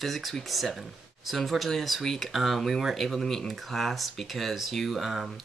Physics Week 7. So unfortunately this week um, we weren't able to meet in class because you um,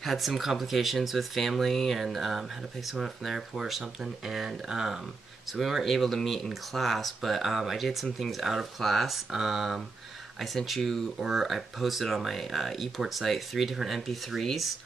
had some complications with family and um, had to pick someone up from the airport or something and um, so we weren't able to meet in class but um, I did some things out of class. Um, I sent you or I posted on my uh, ePort site three different MP3s.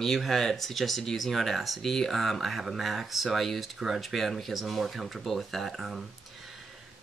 you had suggested using Audacity. I have a Mac so I used GarageBand because I'm more comfortable with that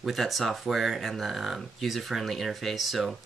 with that software and the um, user-friendly interface. So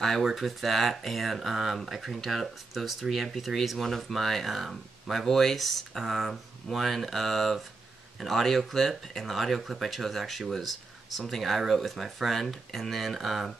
I worked with that and um, I cranked out those three MP3s. One of my um, my voice, um, one of an audio clip, and the audio clip I chose actually was something I wrote with my friend, and then um,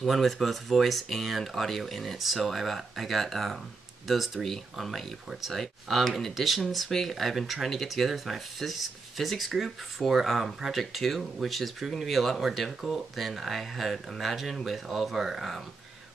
one with both voice and audio in it. So I got I got um, those three on my ePort site. Um, in addition, this week I've been trying to get together with my physics, physics group for um, Project 2, which is proving to be a lot more difficult than I had imagined with all of our um,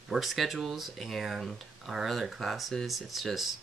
work schedules and our other classes. It's just,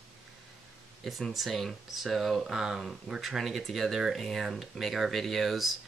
it's insane. So um, we're trying to get together and make our videos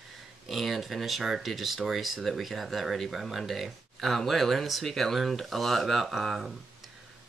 and finish our Digistory so that we can have that ready by Monday. Um, what I learned this week, I learned a lot about um,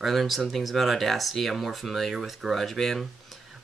I learned some things about Audacity. I'm more familiar with GarageBand,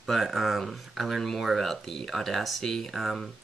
but um, I learned more about the Audacity um,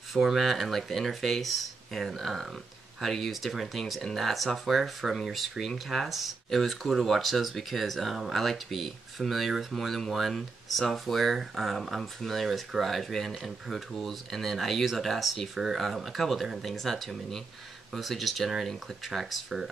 format and like the interface and um, how to use different things in that software from your screencasts. It was cool to watch those because um, I like to be familiar with more than one software. Um, I'm familiar with GarageBand and Pro Tools, and then I use Audacity for um, a couple different things, not too many. Mostly just generating click tracks for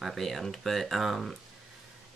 my band, but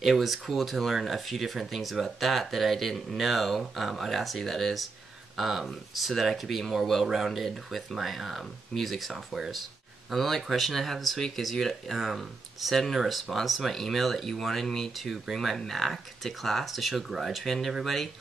it was cool to learn a few different things about that that I didn't know, um, Audacity that is, um, so that I could be more well-rounded with my um, music softwares. the only question I have this week is you um, said in a response to my email that you wanted me to bring my Mac to class to show GarageBand to everybody.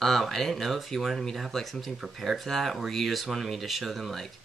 Um, I didn't know if you wanted me to have like something prepared for that or you just wanted me to show them like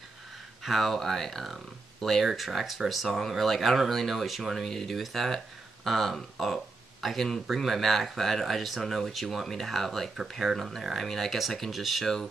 how I um, layer tracks for a song or like I don't really know what you wanted me to do with that. Um, I'll, I can bring my Mac, but I, I, just don't know what you want me to have like prepared on there. I mean, I guess I can just show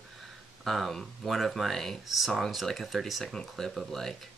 um, one of my songs, or like a 30 second clip of like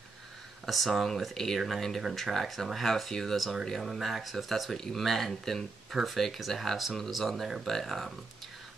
a song with eight or nine different tracks. Um, I have a few of those already on my Mac, so if that's what you meant, then perfect, because I have some of those on there. But um,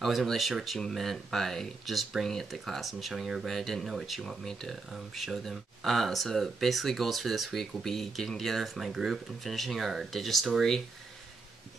I wasn't really sure what you meant by just bringing it to class and showing everybody. I didn't know what you want me to um, show them. Uh, so basically, goals for this week will be getting together with my group and finishing our Digistory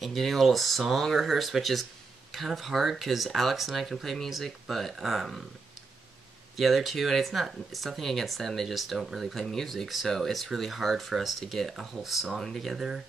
and getting a little song rehearsed, which is kind of hard because Alex and I can play music, but um, the other two, and it's not it's nothing against them, they just don't really play music, so it's really hard for us to get a whole song together.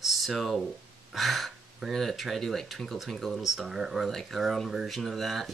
So we're gonna try to do like Twinkle Twinkle Little Star or like our own version of that.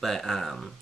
But um,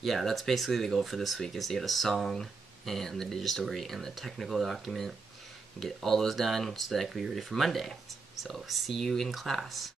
yeah, that's basically the goal for this week is to get a song and the digistory and the technical document and get all those done so that I can be ready for Monday. So see you in class.